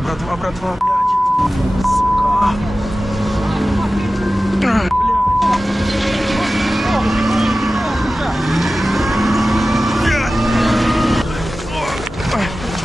братва, братва, братва, блядь. Сука.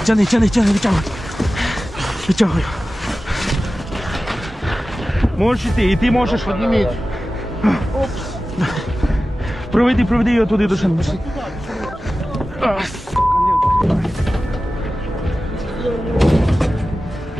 Тяни, тяни, тяни, витягуй. Витягуй. Можеш іти, і ти можеш. Проведи, проведи його туди до шини. Пішли. А, сука, ні.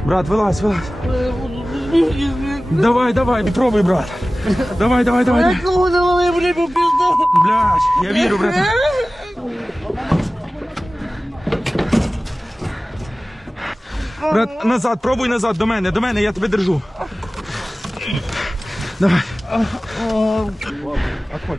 Брат, вилазь, вилазь. Давай, давай, пробуй, брат. Давай, давай, давай. Блядь, я вірю, брат. Брат, назад, пробуй назад, до мене, до мене, я тебе держу. Давай.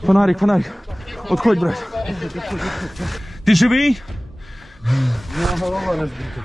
Фонарик, фонарик. Отходь, брат. Ти живий?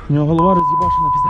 У нього голова роз'їбашена пізда.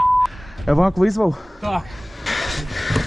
Евак визвав? Так.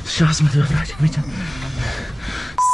Щас ми тебе, братик, витягнемо.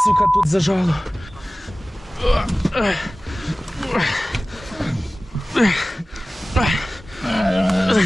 Сука, тут зажало.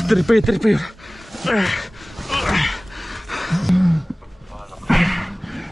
Терпи, терпи.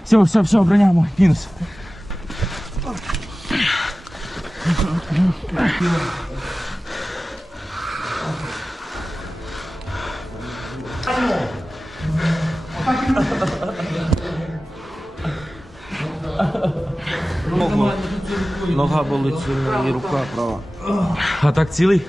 Все, все, все, броня мой, мінус. Нога болить сильно і рука права. А так цілий?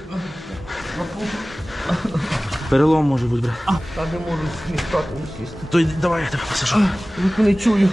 Перелом може бути, брат. Та не можу сміхати сісти. То йди, давай я тебе посажу. Не чую.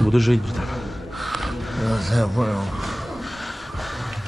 Буду жити, братан. Я понял.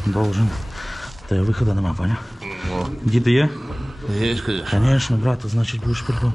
Должен. Та виходу нема, понял? Діти є? Є, конечно. Конечно, брат, значить будеш перелом.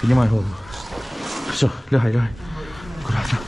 Піднімай голову. Все, лягай, лягай. Аккуратно.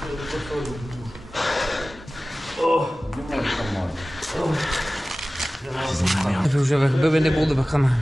Ви вже якби ви не були в каналі.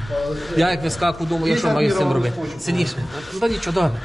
Я як вискаку думаю, я що маю з цим робити? Сидіше. Та нічого добре.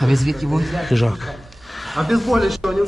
А ви звідки були? Хижак.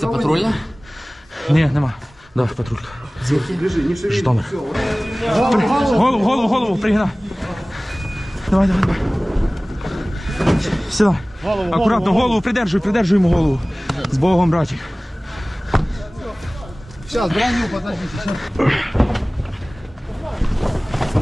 Це патрульна? Ні, нема. Да, патрулька. Звідки? Житомир. При- Голову, голову, голову, пригинай. Давай, давай, давай. Сідай. Акуратно, голову придержуй, придержуй йому голову. З Богом, братик. Сейчас, броню, подождите.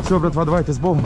Все, братва, давайте з Богом.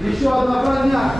Еще одна броня.